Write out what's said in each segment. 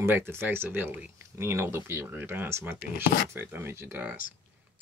Welcome back to Facts of Italy. You know the period. That's my thing. Show fact. I need you guys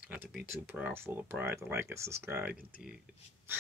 not to be too proud, full of pride, to like and subscribe. You dig?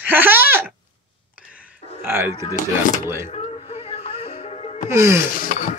Alright, get this shit out of the way.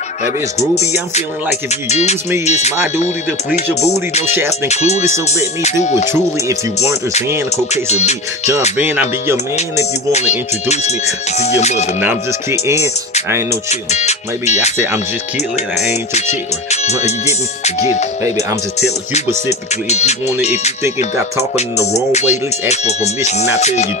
Baby, it's groovy. I'm feeling like if you use me, it's my duty to please your booty. No shaft included, so let me do it truly. If you want to understand, the cold case of beat. Jump in, I'll be your man if you want to introduce me to your mother. Now I'm just kidding. I ain't no chillin'. Maybe I said I'm just kidding. I ain't your children. You get me? Get it. Baby, I'm just telling you specifically. If you want it, if you thinking about talking in the wrong way, at least ask for permission. I tell you,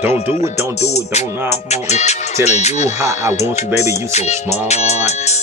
don't do it, don't do it, don't. Nah, I'm on it. Telling you how I want you, baby. You so smart.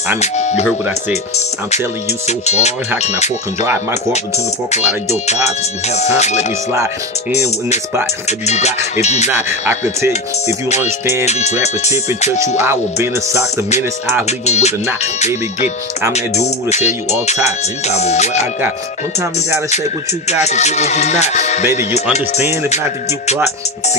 I mean, you heard what I said. I'm telling you so far. How can I fork and drive my car between the fork a lot of your thighs? If you have time, let me slide in in that spot. If you got, if you not, I can tell you. If you understand these rappers tripping, touch you, I will bend a sock the minutes I leave them with a knot. Baby, get, I'm that dude to tell you all time. You got what I got. Sometimes you gotta say what you got to get what you not. Baby, you understand if not, that you plot to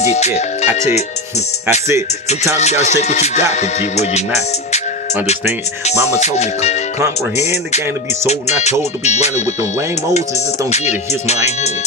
get that. I tell you, I said, sometimes you gotta shake what you got to get where you're not. Understand? Mama told me, comprehend the game to be sold, not told to be running with them lame Moses. Just don't get it. Here's my hand.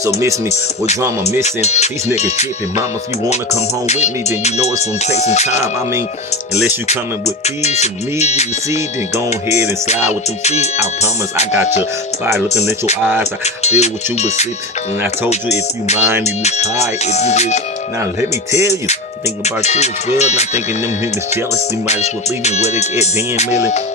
So miss me with drama missing. These niggas tripping. Mama, if you wanna come home with me, then you know it's gonna take some time. I mean, unless you coming with peace and me, you can see, then go ahead and slide with them feet. I promise I got you. By looking at your eyes, I feel what you been And I told you if you mind, you move high. If you will, now let me tell you. Thinking about you as well, not thinking them niggas jealous. They might as well leave me where they get damn million.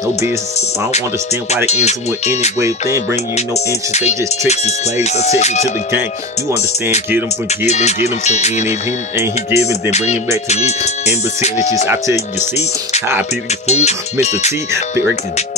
No business. I don't understand why they answer with anyway. If they ain't bring you no interest, they just tricks and slaves. I take you to the gang. You understand? Get them forgiven, get them for any. He ain't he giving, then bring him back to me in percentages. I tell you, you see how pity the fool, Mr. T. Break it.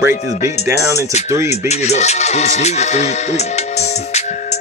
break this beat down into three, beat it up. Bruce Lee, three, three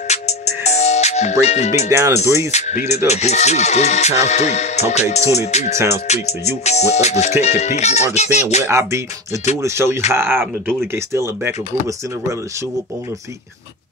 break this beat down in threes, beat it up, Bruce Lee, three times three. Okay, 23 times three for you. When others can't compete, you understand where I be. The dude to show you how I'm the dude to get still in back of groove, Cinderella, the shoe up on her feet.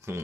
Hmm.